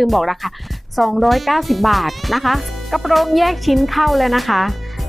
ลืมบอกราคา290 บาทนะคะ กระโปรงแยกชิ้นเข้าแล้วนะคะ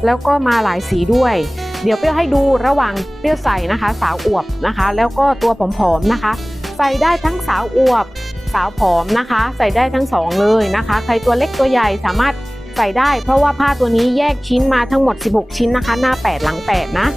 แล้วก็มาหลายสีด้วย เดี๋ยวเปรี้ยวให้ดูระหว่างเปรี้ยวใส่นะคะ สาวอวบนะคะ แล้วก็ตัวผอมๆนะคะ ใส่ได้ทั้งสาวอวบ สาวผอมนะคะ ใส่ได้ทั้งสองเลยนะคะ ใครตัวเล็กตัวใหญ่สามารถใส่ได้ เพราะว่าผ้าตัวนี้แยกชิ้นมาทั้งหมด 16 ชิ้นนะคะ หน้า 8 หลัง 8 นะ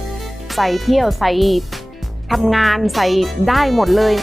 ใส่เที่ยวใส่ทำงานใส่ได้หมดเลย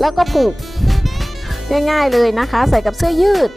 แล้วก็ผูกง่ายๆเลยนะคะ ใส่กับเสื้อยืด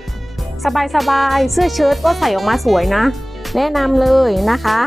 สบายๆ เสื้อเชิ้ตก็ใส่ออกมาสวยนะ แนะนำเลยนะคะ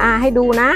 อ่าให้ดูนะ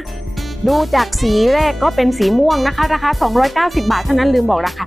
ดูจากสีแรกก็เป็นสีม่วงนะคะราคา290 บาทเท่านั้นลืมบอกราคา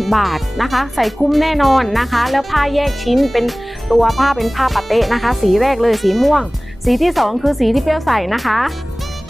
290 บาทนะคะ ใส่คุ้มแน่นอนนะคะ แล้วผ้าแยกชิ้นเป็นตัวผ้าเป็นผ้าปะเตะนะคะ สีแรกเลยสีม่วง สีที่ 2 คือสีที่เปรี้ยวใส่นะคะ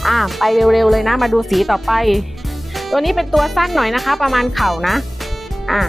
อ่าไปเร็วๆเลยนะ มาดูสีต่อไป ตัวนี้เป็นตัวสั้นหน่อยนะคะ ประมาณเข่านะ อ่า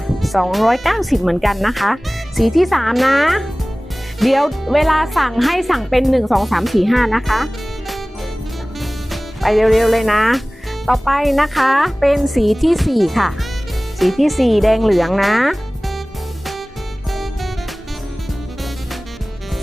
290 เหมือนกันนะคะ สีที่ 3 นะ เดี๋ยวเวลาสั่งให้สั่งเป็น 1 2 3 4 5 นะคะ ไปเร็วๆเลยนะ ต่อไปนะคะเป็นสีทีสี่4 ค่ะ สีทีสี่ 4 แดงเหลืองนะ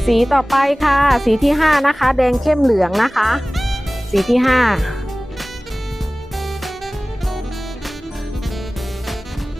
สีต่อไปค่ะ สีที่ 5 นะคะ แดงเข้มเหลืองนะคะ สีที่ 5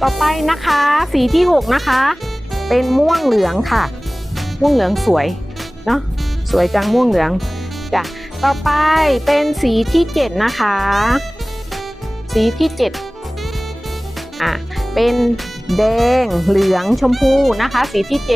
ต่อไปนะคะสีที่ 6 นะคะ เป็นม่วงเหลืองค่ะ ม่วงเหลืองสวยเนาะสวยจังม่วงเหลืองจ้ะต่อไปเป็นสีที่ 7 นะคะ สีที่7อะเป็นแดงเหลืองชมพูนะคะ สีที่ 7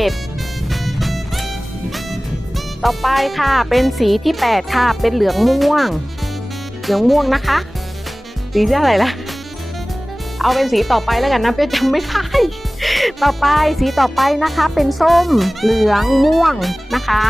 ต่อไปค่ะเป็นสีที่ 8 ค่ะ เป็นเหลืองม่วง เหลืองม่วงนะคะ สีที่อะไรล่ะ เอาเป็นสีต่อไปแล้วกันนะเปียจำไม่ได้ ต่อไปสีต่อไปนะคะ เป็นส้มเหลืองม่วงนะคะ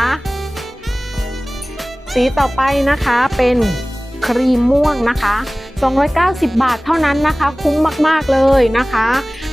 สีต่อไปนะคะเป็นครีมม่วงนะคะ 290 บาทเท่านั้นนะคะ คุ้มมากๆเลยนะคะ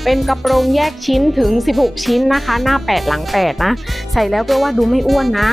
เป็นกระโปรงแยกชิ้นถึง 16 ชิ้นนะคะ หน้า 8 หลัง 8 นะ ใส่แล้วก็ว่าดูไม่อ้วนนะ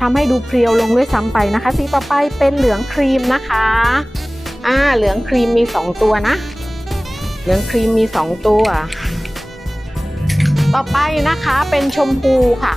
ทำให้ดูเพรียวลงด้วยซ้ำไปนะคะ สีต่อไปเป็นเหลืองครีมนะคะอ่าเหลืองครีมมี 2 ตัวนะ เหลืองครีมมี 2 ตัว ต่อไปนะคะเป็นชมพูค่ะ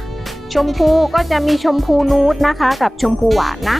ชมพูก็จะมีชมพูนูดนะคะ กับชมพูหวานนะ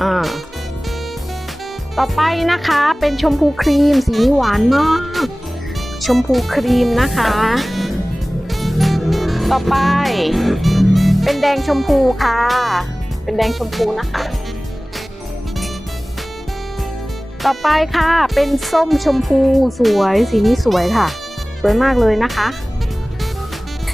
อ่าต่อไปนะคะเป็นชมพูครีมสีหวานมาก ชมพูครีมนะคะ ต่อไป เป็นแดงชมพูค่ะ เป็นแดงชมพูนะคะ ต่อไปค่ะเป็นส้มชมพูสวยสีนี้สวยค่ะ สวยมากเลยนะคะ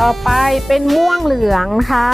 ต่อไปเป็นม่วงเหลืองค่ะ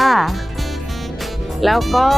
แล้วก็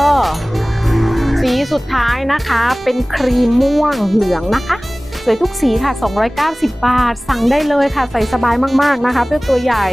สีสุดท้ายนะคะเป็นครีมม่วงเหลืองนะคะ สวยทุกสีค่ะ 290 บาท สั่งได้เลยค่ะ ใส่สบายมากๆนะคะเพื่อตัวใหญ่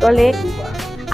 ตัวเล็ก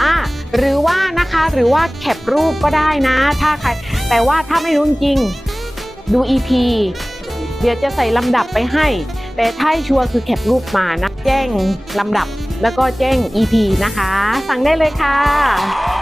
อะหรือว่านะคะหรือว่าแคปรูปก็ได้นะ ถ้าใคร แต่ว่าถ้าไม่รู้จริงดู EP เดี๋ยวจะใส่ลำดับไปให้ แต่ถ้าให้ชัวร์คือแคปรูปมานะ แจ้งลำดับแล้วก็แจ้ง EP นะคะ สั่งได้เลยค่ะ